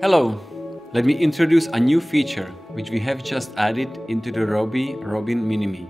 Hello, let me introduce a new feature which we have just added into the Robe Robin MiniMe.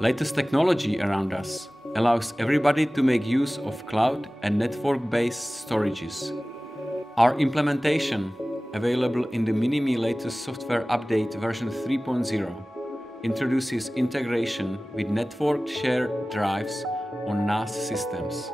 Latest technology around us allows everybody to make use of cloud and network-based storages. Our implementation, available in the MiniMe latest software update version 3.0, introduces integration with network shared drives on NAS systems.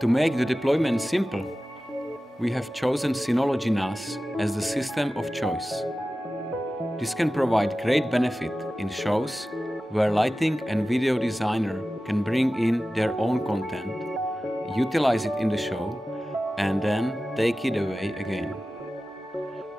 To make the deployment simple, we have chosen Synology NAS as the system of choice. This can provide great benefit in shows where lighting and video designer can bring in their own content, utilize it in the show, and then take it away again.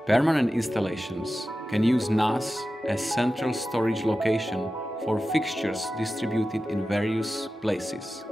Permanent installations can use NAS as central storage location for fixtures distributed in various places.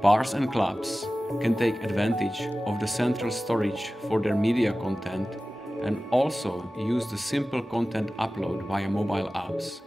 Bars and clubs can take advantage of the central storage for their media content and also use the simple content upload via mobile apps,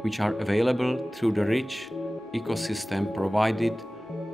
which are available through the rich ecosystem provided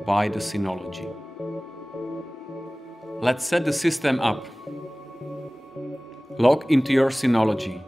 by the Synology. Let's set the system up. Log into your Synology.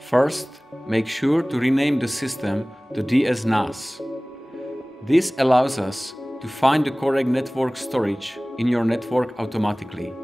First, make sure to rename the system to DSNAS. This allows us to find the correct network storage in your network automatically.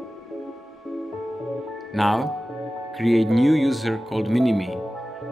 Now, create new user called MiniMe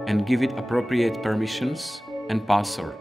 and give it appropriate permissions and password.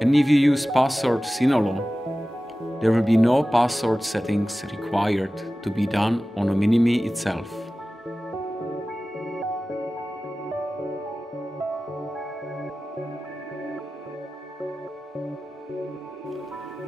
And if you use password Synology, there will be no password settings required to be done on a MiniMe itself.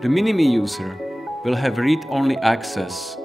The MiniMe user will have read-only access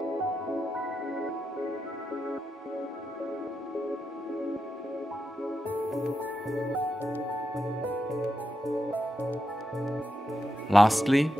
Lastly,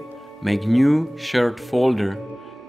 make new shared folder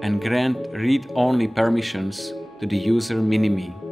and grant read-only permissions to the user MiniMe.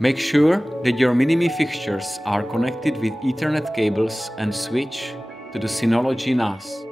Make sure that your MiniMe fixtures are connected with Ethernet cables and switch to the Synology NAS.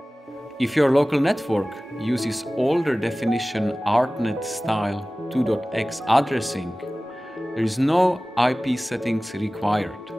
If your local network uses older definition Art-Net style 2.x addressing, there is no IP settings required.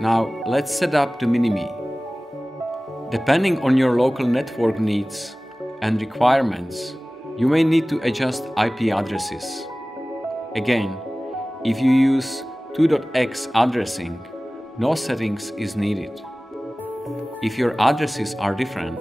Now let's set up the MiniMe. Depending on your local network needs and requirements, you may need to adjust IP addresses. Again, if you use 2.x addressing, no settings is needed. If your addresses are different,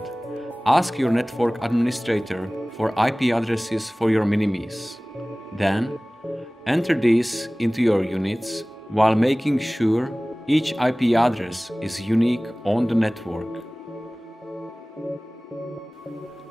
ask your network administrator for IP addresses for your MiniMes. Then, enter these into your units while making sure each IP address is unique on the network.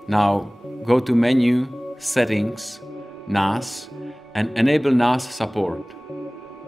Now, go to Menu, Settings, NAS, and enable NAS support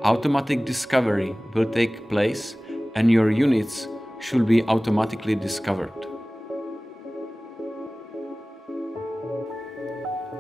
automatic discovery will take place and your units should be automatically discovered.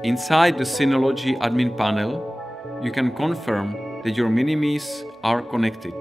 Inside the Synology admin panel, you can confirm that your MiniMes are connected.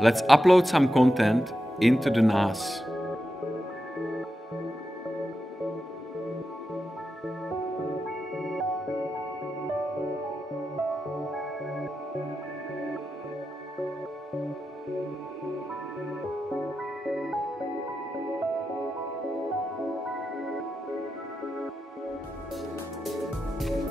Let's upload some content into the NAS.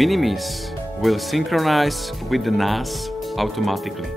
MiniMes will synchronize with the NAS automatically.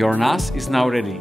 Your NAS is now ready.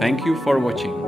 Thank you for watching.